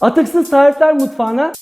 Atıksız Tarifler Mutfağı'na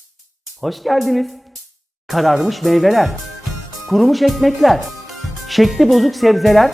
hoş geldiniz. Kararmış meyveler, kurumuş ekmekler, şekli bozuk sebzeler,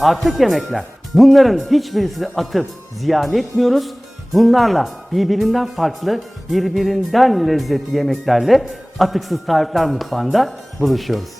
artık yemekler. Bunların hiçbirisini atıp ziyan etmiyoruz. Bunlarla birbirinden farklı, birbirinden lezzetli yemeklerle Atıksız Tarifler Mutfağı'nda buluşuyoruz.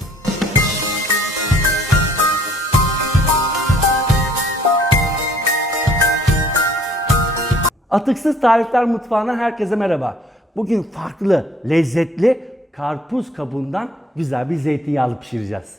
Atıksız Tarifler Mutfağı'na herkese merhaba. Bugün farklı, lezzetli karpuz kabuğundan güzel bir zeytinyağlı pişireceğiz.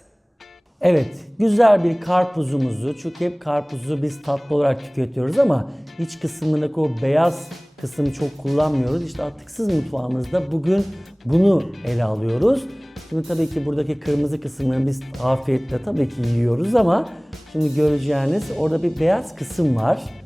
Evet, güzel bir karpuzumuzu, çünkü hep karpuzu biz tatlı olarak tüketiyoruz ama iç kısmındaki o beyaz kısmı çok kullanmıyoruz. İşte atıksız mutfağımızda bugün bunu ele alıyoruz. Şimdi tabii ki buradaki kırmızı kısımları biz afiyetle tabii ki yiyoruz ama şimdi göreceğiniz orada bir beyaz kısım var.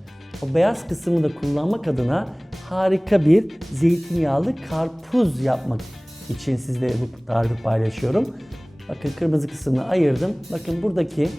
O beyaz kısmını da kullanmak adına harika bir zeytinyağlı karpuz yapmak için sizlere bu tarifi paylaşıyorum. Bakın kırmızı kısmını ayırdım. Bakın buradaki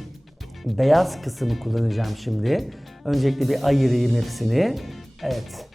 beyaz kısmı kullanacağım şimdi. Öncelikle bir ayırayım hepsini. Evet.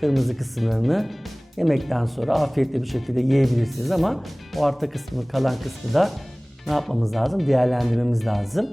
Kırmızı kısımlarını yemekten sonra afiyetle bir şekilde yiyebilirsiniz ama o arta kısmı, kalan kısmı da ne yapmamız lazım? Değerlendirmemiz lazım.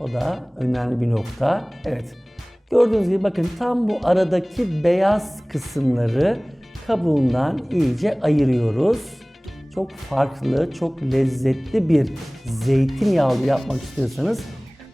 O da önemli bir nokta. Evet. Gördüğünüz gibi bakın tam bu aradaki beyaz kısımları kabuğundan iyice ayırıyoruz. Çok farklı, çok lezzetli bir zeytinyağlı yapmak istiyorsanız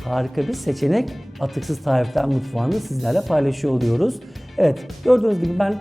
harika bir seçenek. Atıksız Tarifler Mutfağı'nda sizlerle paylaşıyor oluyoruz. Evet, gördüğünüz gibi ben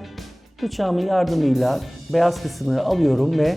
bıçağımın yardımıyla beyaz kısmını alıyorum ve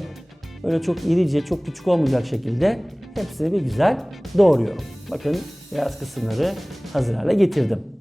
böyle çok irice, çok küçük olmayacak şekilde hepsini bir güzel doğruyorum. Bakın beyaz kısımları hazır hale getirdim.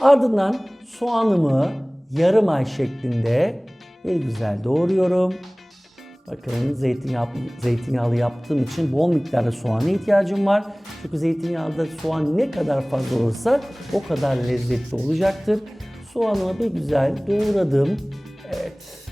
Ardından soğanımı yarım ay şeklinde bir güzel doğruyorum. Bakın zeytinyağı, zeytinyağlı yaptığım için bol miktarda soğana ihtiyacım var. Çünkü zeytinyağında soğan ne kadar fazla olursa o kadar lezzetli olacaktır. Soğanımı bir güzel doğradım. Evet.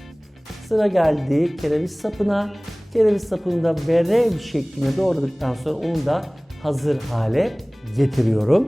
Sıra geldi kereviz sapına. Kereviz sapını da verev şeklinde doğradıktan sonra onu da hazır hale getiriyorum.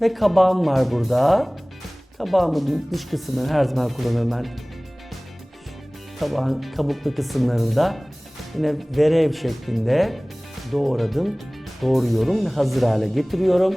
Ve kabağım var burada. Kabağımın dış kısmını her zaman kullanıyorum ben. Kabağın kabuklu kısımlarında yine verev şeklinde doğradım, doğruyorum ve hazır hale getiriyorum.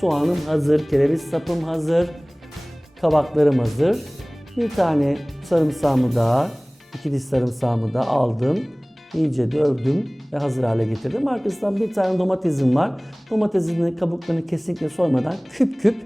Soğanım hazır, kereviz sapım hazır, kabaklarım hazır. Bir tane sarımsağımı daha, iki diş sarımsağımı da aldım. İyice dövdüm ve hazır hale getirdim. Arkasından bir tane domatesim var. Domatesinin kabuklarını kesinlikle soymadan küp küp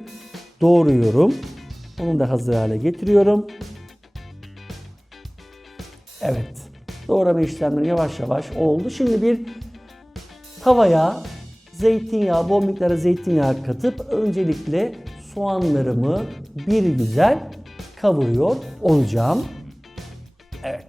doğruyorum. Onu da hazır hale getiriyorum. Evet. Doğrama işlemleri yavaş yavaş oldu. Şimdi bir tavaya zeytinyağı, bol miktarda zeytinyağı katıp öncelikle soğanlarımı bir güzel kavuruyor olacağım. Evet.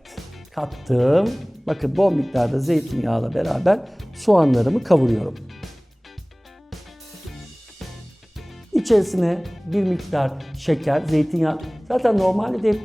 Kattım. Bakın bol miktarda zeytinyağıyla beraber soğanlarımı kavuruyorum. İçerisine bir miktar şeker, zeytinyağı. Zaten normalde de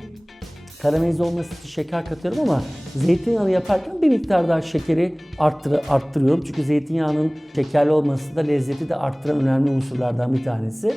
karamelize olması için şeker katıyorum ama zeytinyağını yaparken bir miktar daha şekeri arttır, arttırıyorum. Çünkü zeytinyağının şekerli olması da lezzeti de arttıran önemli unsurlardan bir tanesi.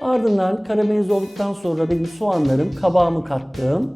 Ardından karamelize olduktan sonra benim soğanlarım, kabağımı kattım.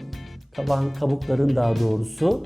Kabağın kabuklarını daha doğrusu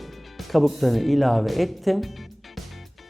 kabuklarını ilave ettim.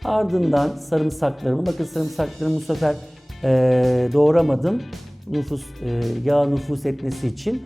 Ardından sarımsaklarımı, bakın sarımsaklarımı bu sefer e, doğramadım. Nüfus, e, yağ nüfus etmesi için.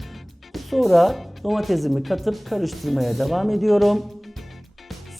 Sonra domatesimi katıp karıştırmaya devam ediyorum.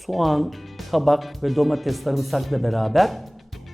Soğan, kabak ve domates sarımsakla beraber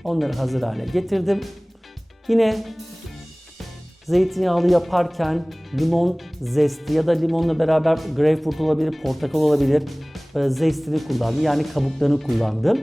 onları hazır hale getirdim. Yine zeytinyağlı yaparken limon zesti ya da limonla beraber greyfurt olabilir, portakal olabilir. e, Zestini kullandım yani kabuklarını kullandım.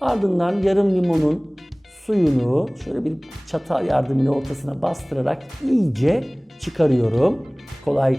Ardından yarım limonun suyunu şöyle bir çatal yardımıyla ortasına bastırarak iyice çıkarıyorum. Kolay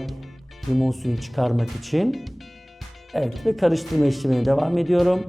limon suyu çıkarmak için. Evet ve karıştırma işlemine devam ediyorum.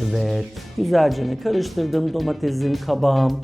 Evet, güzelce karıştırdım. Domatesim, kabağım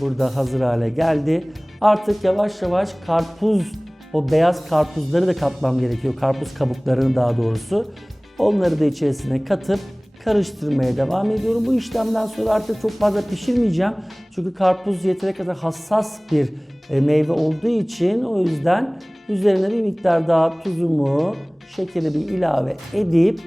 burada hazır hale geldi. Artık yavaş yavaş karpuz, o beyaz karpuzları da katmam gerekiyor. Karpuz kabuklarını daha doğrusu. Onları da içerisine katıp karıştırmaya devam ediyorum. Bu işlemden sonra artık çok fazla pişirmeyeceğim. Çünkü karpuz yeteri kadar hassas bir e, meyve olduğu için o yüzden üzerine bir miktar daha tuzumu, şekeri bir ilave edip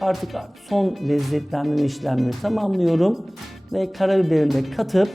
artık son lezzetlendirme işlemleri tamamlıyorum ve karabiberimi de katıp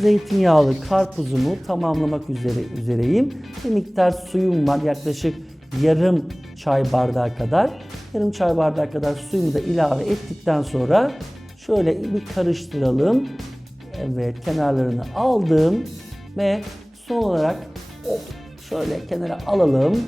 zeytinyağlı karpuzumu tamamlamak üzere üzereyim. Bir miktar suyum var yaklaşık yarım çay bardağı kadar. Yarım çay bardağı kadar suyumu da ilave ettikten sonra şöyle bir karıştıralım. Evet kenarlarını aldım ve son olarak şöyle kenara alalım.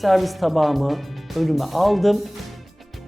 Servis tabağımı önüme aldım.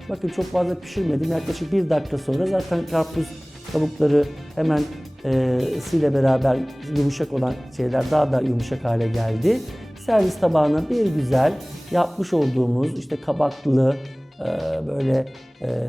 Bakın çok fazla pişirmedim. Yaklaşık bir dakika sonra zaten karpuz kabukları hemen e, ısıyla beraber yumuşak olan şeyler daha da yumuşak hale geldi. Servis tabağına bir güzel yapmış olduğumuz işte kabaklı e, böyle e,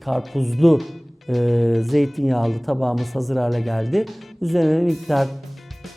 karpuzlu e, zeytinyağlı tabağımız hazır hale geldi. Üzerine bir miktar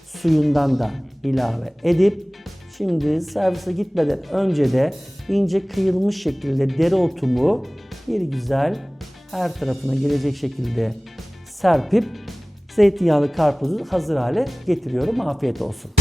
suyundan da ilave edip şimdi servise gitmeden önce de ince kıyılmış şekilde dereotumu bir güzel her tarafına gelecek şekilde serpip zeytinyağlı karpuzu hazır hale getiriyorum. Afiyet olsun.